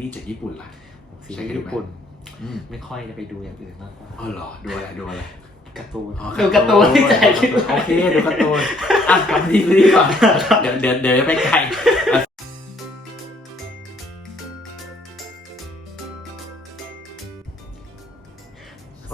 รีส์จากญี่ปุ่นล่ะซีใช่รีส์ดูไหมญี่ปุ่นอืมไม่ค่อยจะไปดูอย่างอื่นมากกว่าอ๋อเหรอดูอะไรดูอะไรการ์ตูนอ๋อดูการ์ตูนที่ใจคิดโอเคดูการ์ตูนอะกลับมาที่ซีรีส์ก่อนเดี๋ยวเดี๋ยวเดี๋ยวไปไกลอะ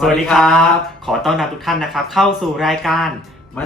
สวัสดีครับ ขอต้อนรับทุกท่านนะครับ เข้าสู่รายการ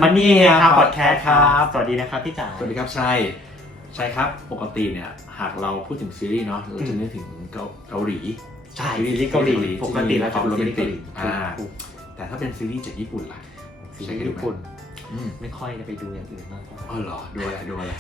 มันนี่ครับพอดแคสต์ครับ สวัสดีนะครับพี่จ๋า สวัสดีครับชัย ชัยครับ ปกติเนี่ยหากเราพูดถึงซีรีส์เนาะเราจะนึกถึงเกาเกาหลีใช่ซีรีส์เกาหลีปกติแล้วจะเป็นซีรีส์เกาหลีอ่าถูกแต่ถ้าเป็นซีรีส์จากญี่ปุ่นล่ะซีรีส์ญี่ปุ่นอืมไม่ค่อยจะไปดูอย่างอื่นมากกว่าอ๋อเหรอดูอะไรดูอะไร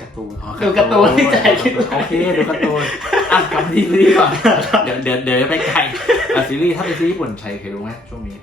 การ์ตูนอ๋อดูการ์ตูนที่ใจคิดโอเคดูการ์ตูนอะกลับมาที่ซีรีส์ก่อนเดี๋ยวเดี๋ยวเดี๋ยวไปไกลอะซีรีส์ถ้าเป็นซีรีส์ญี่ปุ่นชัยเคยดูไหมช่วงนี้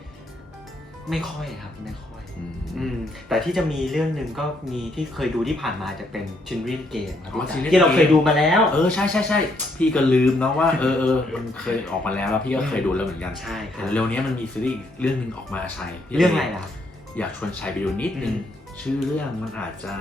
ไม่ค่อยครับไม่ค่อยอืมอืมแต่ที่จะมีเรื่องหนึ่งก็มีที่เคยดูที่ผ่านมาจะเป็นชินรินเกมครับอ๋อพี่จ๋า Children's ที่เรา Game เคยดูมาแล้ว เออใช่ใช่ใช่พี่ก็ลืมเนาะว่าเออเออมันเคยออกมาแล้วแล้วพี่ก็เคยดูแล้วเหมือนกันใช่ครัแต่บเร็วนี้มันมีซีรีส์เรื่องหนึงออกมาชัยพี่เรื่องอะไรล่ะครับ อยากชวนชัยไปดูนิดนึงอืม ชื่อเรื่องมันอาจจะ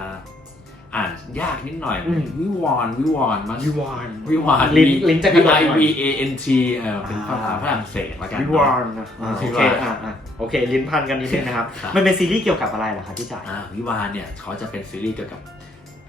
อ่านยากนิดหน่อย อืม วิวอนวิวอนมั้งวิวาน วิวอน ลิ้นลิ้นจะกระโดด I หน่อย V A N T เออเป็นภาษาอ่าฝรั่งเศสละกัน วิเนาะวานนะอ่าโอเคอ่าอ่าโอเค ลิ้นพันกันนิดนึงนะครับ ครับ มันเป็นซีรีส์เกี่ยวกับอะไรเหรอครับพี่จ๋าอ่าวิวานเนี่ยเขาจะเป็นซีรีส์เกี่ยวกับ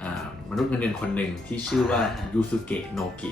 อ่ามนุษย์เงินเดือนคนหนึ่งที่ชื่อว่าอ่ายูสุเกะโนกิ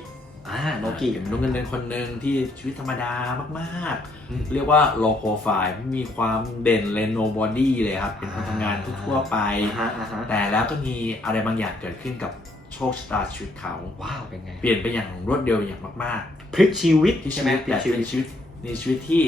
อ่าโนกิเป็นมนุษย์เงินเดือนคนหนึ่งที่ชีวิตธรรมดามากอืมๆเรียกว่า low profile ไม่มีความเด่นเลย nobody เลยครับ เป็นคนทำงานทั่วๆไปอ่าฮะอ่าฮะแต่แล้วก็มีอะไรบางอย่างเกิดขึ้นกับโชคชะตาชีวิตเขา ว้าวเป็นไง เปลี่ยนไปอย่างรวดเร็วอย่างมากพลิกชีวิตๆที่ชีใช่ไหมวิตพลิแต่กชีวิเป็ตนชีวิตในชีวิตที่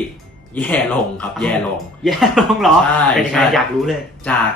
แย่ลงครับอ้าวแย่ลง แย่ลงเหรอ ใช่เป็นยังไงใช่อยากรู้เลย จาก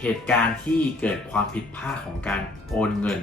เหตุการณ์ที่เกิดความผิดพลาดของการโอนเงิน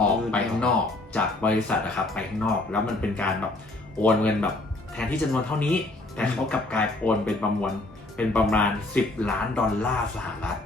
ออกไปข้างนอกจากบริษัทนะครับไปข้างนอก แล้วมันเป็นการแบบโอนเงินแบบแทนที่จำนวนเท่านี้ แต่เขากลับกลายโอนเป็นประมวลเป็นประมาณ 10 ล้านดอลลาร์สหรัฐ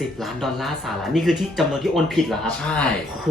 สิบล้านดอลลาร์สหรัฐนี่คือที่จำนวนที่โอนผิดเหรอครับ ใช่โอ้โห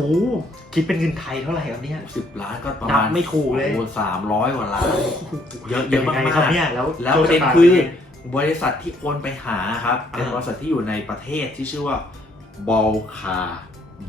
คิดเป็นเงินไทยเท่าไหร่ครับเนี่ยสิบล้านก็ประนัมาบณไม่ถูกเลยสามร้อยกว่าล้านเยอะเยเยอะอะมากมากครับเนี่ยแล้วแล้วประเด็นคือบริษัทที่โอนไปหาครับเป็นบริษัทที่อยู่ในประเทศที่ชื่อว่าบอลคา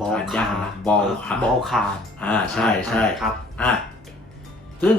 บอลยาคากนะบอลคาบอลคาอ่าใช่ใช่ครับ อะซึ่ง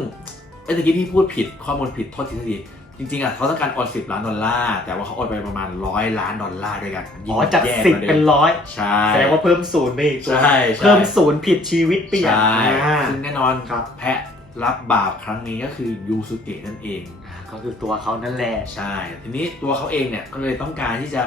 ไอ้ตะกี้พี่พูดผิดข้อมูลผิดโทษทีทีจริงๆอะเขาต้องการโอนสิบล้านดอลลาร์แต่ว่าเขาโอนไปประมาณร้อยล้านดอลลาร์ด้วยกันอ๋อจากแย่สิบว่าดิมเป็นร้อยใช่ แสดงว่าเพิ่มศูนย์ไปอีกตัวใช่ใช่ เพิ่มศูนย์ผิดชีวิตเปลี่ยนใช่อ่า ซึ่งแน่นอนครับ แพะรับบาปครั้งนี้ก็คือยูสุเกะนั่นเองอ่าก็คือตัวเขานั่นแหละ ใช่ ทีนี้ตัวเขาเองเนี่ยก็เลยต้องการที่จะ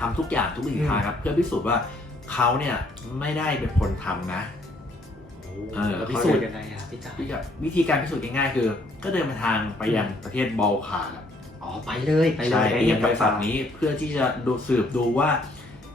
ทำทุกอย่างทุกวิถีทางครับ เพื่อพิสูจน์ว่า เขาเนี่ยไม่ได้เป็นคนทำนะ เออแล้วพิสูจน์ยังไงอะพี่จ๋าวิธีวิธีการพิสูจน์ง่ายๆคือ ก็เดินมาทางไปยังประเทศบอลคาร์อ๋อไปเลยไปเลใช่ยไปยังบริษัทนี้เพื่อที่จะดูสืบดูว่า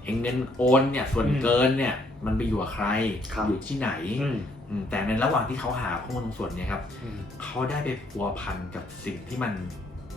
เองเงินโอนเนี่ยส่วนอืมเกินเนี่ยมันไปอยู่กับใครครับ อยู่ที่ไหนอืมอืมแต่ในระหว่างที่เขาหาข้อมูลตรงส่วนเนี่ยครับ อืมเขาได้ไปพัวพันกับสิ่งที่มัน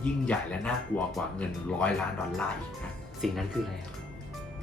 ยิ่งใหญ่และน่ากลัวกว่าเงินร้อยล้านดอลลาร์อีกนะ สิ่งนั้นคืออะไรอะ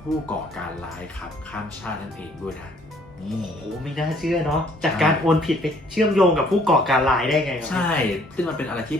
ผู้ก่อการร้ายครับข้ามชาตินั่นเองด้วยนะโอ้โหไม่น่าเชื่อเนาะจากใช่การโอนผิดไปเชื่อมโยงกับผู้ก่อการร้ายได้ไงครัใช่ซึ่งมันเป็นอะไรที่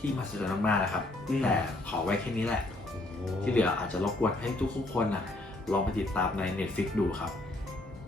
ที่มหัศจรรย์มากๆนะครับอืมแต่ขอไว้แค่นี้แหละโอ้โหที่เหลืออาจจะรบกวนให้ทุกๆคนนะลองไปติดตามใน Netflix ดูครับ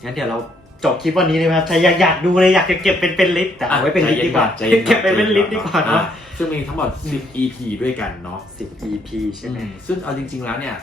งั้นเดี๋ยวเราจบคลิปวันนี้เลยครับใครอยากอยากดูเลยอยากจะเก็บเป็นเป็นลิสต์แต่เอาไว้เป็นลิสต์ดีกว่าใจย็นๆเก็บไปเป็นลิสต์ดีกว่าอ่เนาะซึ่งมีทั้งหมด 10 EP ด้วยกันเนาะสิบ EP ใช่ไหมอืมซึ่งเอาจริง ๆแล้วเนี่ย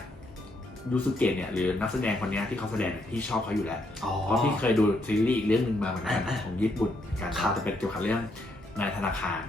ยูสุเกะเนี่ยหรือนักแสดงคนเนี้ยที่เขาแสดงเนี่ยพี่ชอบเขาอยู่แล้วอ๋อเพราะพี่เคยดูซีรีส์อีกเรื่องหนึ่งมาเหมือนกันอ่าของญี่ปุ่นเหมือนกันครับแต่เป็นเกี่ยวกับเรื่องนายธนาคาร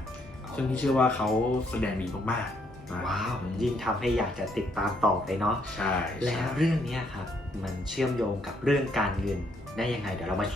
ซึ่งพี่เชื่อว่าเขาแสดงดีมากๆนะว้าวอืมยิ่งทำให้อยากจะติดตามต่อไปเนาะใช่แล้วเรื่องเนี้ยครับมันเชื่อมโยงกับเรื่องการเงินได้ยังไง เดี๋ยวเรามา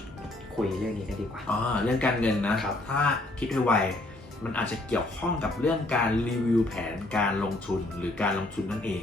คุยเรื่องนี้กันดีกว่าอ๋อเรื่องการเงินนะครับถ้าคิดไวๆมันอาจจะเกี่ยวข้องกับเรื่องการรีวิวแผนการลงทุนหรือการลงทุนนั่นเอง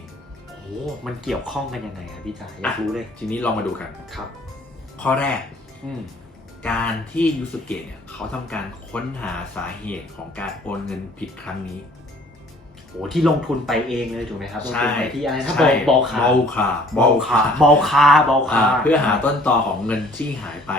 โอ้โหมันเกี่ยวข้องกันยังไงครับพี่จ๋าอยากรู้เลย ทีนี้ลองมาดูกัน ครับ ข้อแรก อืมการที่ยูสุเกะเนี่ยเขาทำการค้นหาสาเหตุของการโอนเงินผิดครั้งนี้ โอ้ที่ลงทุนไปเองเลยถูกไหมครับลงทุนไปที่อะไรถ้าบใช่อลบอลคาบอลคาบอลคาบอลคาบอลคาอ่าเพื่อหาต้นตอของเงินที่หายไป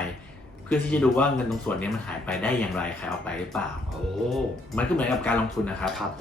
เพื่อที่จะดูว่าเงินตรงส่วนนี้มันหายไปได้อย่างไรใครเอาไปหรือเปล่า โอ้ มันก็เหมือนกับการลงทุนนะครับครับ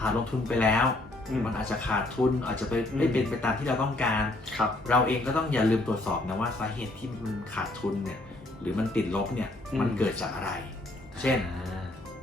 หากลงทุนไปแล้ว อืม มันอาจจะขาดทุนอาจจะไปอืมไม่เป็นไปตามที่เราต้องการ ครับ เราเองก็ต้องอย่าลืมตรวจสอบนะว่าสาเหตุที่มันขาดทุนเนี่ยหรือมันติดลบเนี่ยอืม มันเกิดจากอะไร เช่น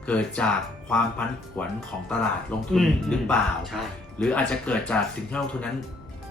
เกิดจากความพันผวนของตลาดลงทุนอืม หรือเปล่า ใช่ หรืออาจจะเกิดจากสิ่งที่เราลงทุนนั้น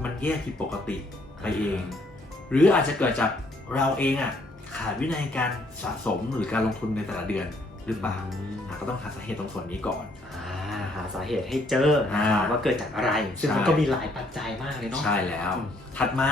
มันแย่ผิดปกติไปเอง หรืออาจจะเกิดจากเราเองอะขาดวินัยการสะสมหรือการลงทุนในแต่ละเดือนหรือเปล่าอะก็ต้องหาสาเหตุตรงส่วนนี้ก่อนอ่า หาสาเหตุให้เจออาว่าเกิดจากอะไร ซึ่งใช่ มันก็มีหลายปัจจัยมากเลยเนาะ ใช่แล้ว อืม ถัดมา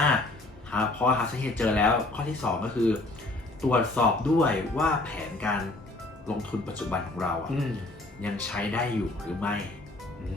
หาพอหาสาเหตุเจอแล้ว ข้อที่ 2 ก็คือ ตรวจสอบด้วยว่าแผนการลงทุนปัจจุบันของเราอะอืมยังใช้ได้อยู่หรือไม่ อื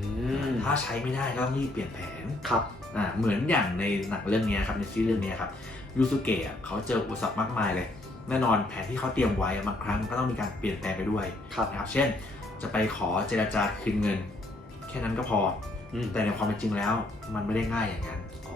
มถ้าใช้ไม่ได้ก็ต้องรีบเปลี่ยนแผนครับ อ่าเหมือนอย่างในหนังเรื่องนี้ครับในซีรีส์เรื่องนี้ครับยูสุเกะเขาเจออุปสรรคมากมายเลย แน่นอนแผนที่เขาเตรียมไว้บางครั้งก็ต้องมีการเปลี่ยนแปลงไปด้วยครับ นะครับ เช่น จะไปขอเจรจาคืนเงิน แค่นั้นก็พอ อืมแต่ในความเป็นจริงแล้ว มันไม่ได้ง่ายอย่างนั้น อ๋อ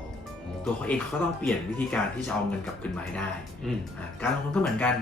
ตัวเขาเองเขาก็ต้องเปลี่ยนวิธีการที่จะเอาเงินกลับคืนมาให้ได้อืมอ่าการลงทุนก็เหมือนกัน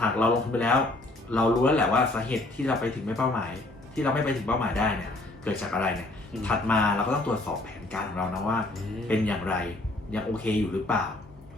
หากเราลงทุนไปแล้ว เรารู้แล้วแหละว่าสาเหตุที่เราไปถึงไม่เป้าหมาย ที่เราไม่ไปถึงเป้าหมายได้เนี่ยเกิดจากอะไรเนี่ยอืมถัดมาเราก็ต้องตรวจสอบแผนการของเรานะว่าเป็นอย่างไรยังโอเคอยู่หรือเปล่า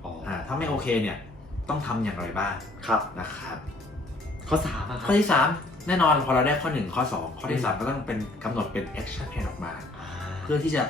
อ๋ออ่าถ้าไม่โอเคเนี่ยต้องทำอย่างไรบ้างครับนะครับ ข้อสามอะครัข้อที่ 3 แน่นอนพอเราได้ข้อ 1 ข้อ 2 ข้อที่ 3 ก็ต้องเป็นกำหนดเป็น action plan ออกมาอ่าเพื่อที่จะ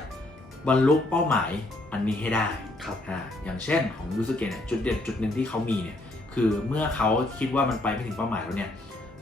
บรรลุเป้าหมายอันนี้ให้ได้ครับ อ่าอย่างเช่นของยูสุเกะเนี่ยจุดเด่นจุดหนึ่งที่เขามีเนี่ยคือเมื่อเขาคิดว่ามันไปไม่ถึงเป้าหมายแล้วเนี่ย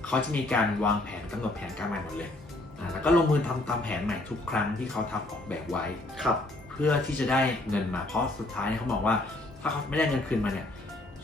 เขาจะมีการวางแผนกำหนดแผนการใหม่หมดเลยอ่าแล้วก็ลงมือทำตามแผนใหม่ทุกครั้งที่เขาทำออกแบบไว้ ครับ เพื่อที่จะได้เงินมาเพราะสุดท้ายเนี่ยเขาบอกว่า ถ้าเขาไม่ได้เงินคืนมาเนี่ย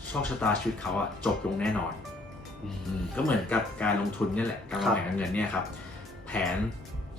โชคชะตาชีวิตเขาอะจบลงแน่นอนอืมอืม ก็เหมือนกับการลงทุนเนี่ยแหละการวางแผนการเงินเนี่ยครับ แผน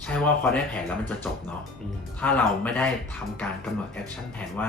ใช่ว่าพอได้แผนแล้วมันจะจบเนาะอืมถ้าเราไม่ได้ทำการกำหนดแอคชั่นแผนว่า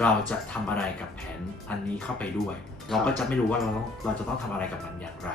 เราจะทำอะไรกับแผนอันนี้เข้าไปด้วย เราก็จะไม่รู้ว่าเราต้องเราจะต้องทำอะไรกับมันอย่างไร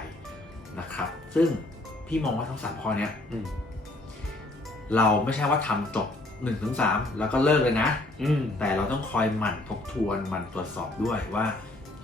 นะครับ ซึ่งพี่มองว่าทั้งสามข้อเนี้ยอืมเราไม่ใช่ว่าทำจบ1นถึงสแล้วก็เลิกเลยนะ อืมแต่เราต้องคอยหมั่นทบทวนหมั่นตรวจสอบด้วยว่า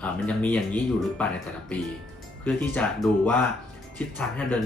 อ่ามันยังมีอย่างนี้อยู่หรือเปล่าในแต่ละปีเพื่อที่จะดูว่าทิศทางที่เราเดิน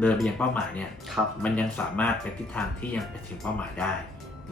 เดินไปยังเป้าหมายเนี่ยครับมันยังสามารถเป็นทิศทางที่ยังไปถึงเป้าหมายได้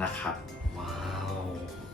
นะครับว้าว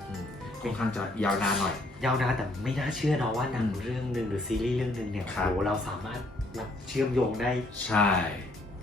อืมค่อนข้างจะยาวนานหน่อย ยาวนานแต่ไม่น่าเชื่อเนาะว่าหนังอืมเรื่องหนึ่งหรือซีรีส์เรื่องหนึ่งเนี่ยครับโหเราสามารถแบบเชื่อมโยงได้ใช่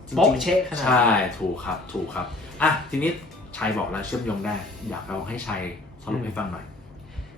จริงๆโป๊ะเช๊ะขนาดนั้นใช่ถูกครับถูกครับอะทีนี้ชัยบอกแล้วเชื่อมโยงได้ อยากเราให้ชัยสรุปให้ฟังหน่อย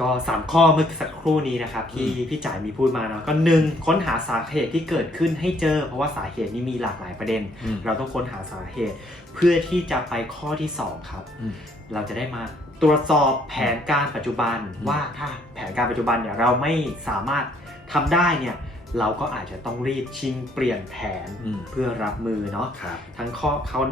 ก็สามข้อเมื่อสักครู่นี้นะครับที่พี่จ่ายมีพูดมาเนาะก็หนึ่งค้นหาสาเหตุที่เกิดขึ้นให้เจอ เพราะว่าสาเหตุนี้มีหลากหลายประเด็น อืม เราต้องค้นหาสาเหตุ เพื่อที่จะไปข้อที่สองครับ อืม เราจะได้มาตรวจสอบแผนการปัจจุบันอืม ว่าถ้าแผนการปัจจุบันเนี่ยเราไม่สามารถทำได้เนี่ยเราก็อาจจะต้องรีบชิงเปลี่ยนแผนอืมเพื่อรับมือเนาะ ครับ ทั้งข้อค้น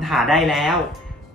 หาได้แล้ว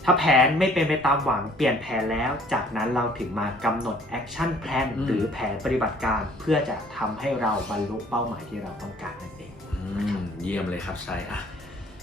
ถ้าแผนไม่เป็นไปตามหวังเปลี่ยนแผนแล้ว จากนั้นเราถึงมากำหนดแอคชั่นแพลนอืมหรือแผนปฏิบัติการเพื่อจะทำให้เราบรรลุเป้าหมายที่เราต้องการนั่นเองอืมเยี่ยมเลยครับชัยอะ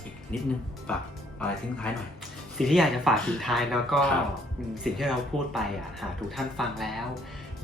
อีกนิดนึงฝากอะไรทิ้งท้ายหน่อยสิ่งที่อยากจะฝากทิ้งท้ายเนาะก็ครับอืมสิ่งที่เราพูดไปอะหากทุกท่านฟังแล้ว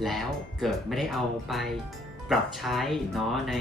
แล้วเกิดไม่ได้เอาไป ปรับใช้เนาะใน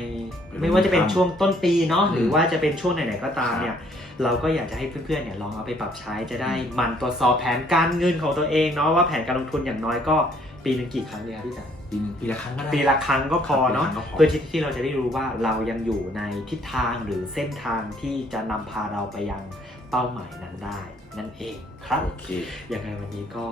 ไม่ว่าจะเป็นช่วงต้นปีเนาะอืมหรือว่าจะเป็นช่วงไหนๆก็ตามครับเนี่ยเราก็อยากจะให้เพื่อนๆเนี่ยลองเอาไปปรับใช้จะได้หมันตรวจสอบแผนการเงินของตัวเองเนาะว่าแผนการลงทุนอย่างน้อยก็ปีหนึ่งกี่ครั้งเนี่ยครับพี่จ๋าปีหนึ่งปีละครั้งก็ได้ปีละครั้งก็พอเนาะปีละครั้งก็พอเพื่อที่ที่เราจะได้รู้ว่าเรายังอยู่ในทิศทางหรือเส้นทางที่จะนำพาเราไปยัง เป้าหมายนั้นได้ นั่นเองครับโอเค ยังไงวันนี้ก็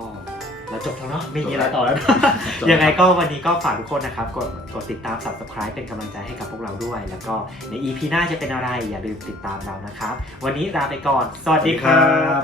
เราจบแล้วเนาะไม่มีอะไรจบแล้วต่อแล้วจบแล้ว ยังไงก็วันนี้ก็ฝากทุกคนนะครับ กดกดติดตาม subscribe เป็นกำลังใจให้กับพวกเราด้วย แล้วก็ใน EP หน้าจะเป็นอะไรอย่าลืมติดตามเรานะครับ วันนี้ลาไปก่อน สวัสดีครับ